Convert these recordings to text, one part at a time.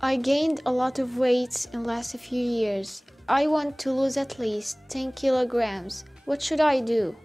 I gained a lot of weight in last few years. I want to lose at least 10 kilograms. What should I do?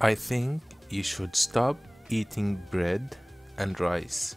I think you should stop eating bread and rice.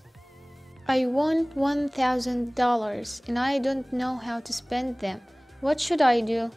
I want $1,000 and I don't know how to spend them. What should I do?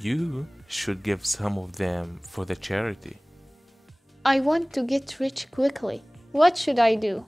You should give some of them for the charity. I want to get rich quickly. What should I do?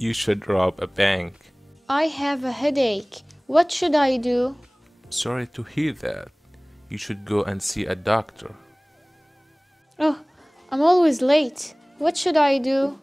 You should rob a bank. I have a headache. What should I do? Sorry to hear that. You should go and see a doctor. Oh, I'm always late. What should I do?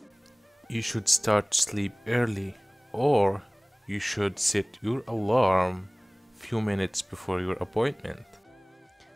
You should start sleep early or you should set your alarm few minutes before your appointment.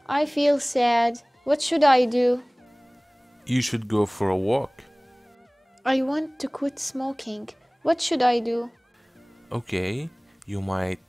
I feel sad. What should I do? You should go for a walk. I want to quit smoking. What should I do? Okay, you might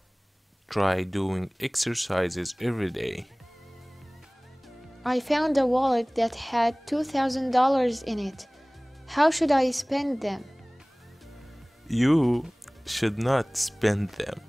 try doing exercises every day. I found a wallet that had $2,000 in it. How should I spend them? You should not spend them.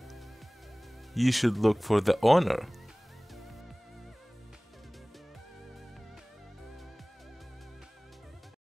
You should look for the owner.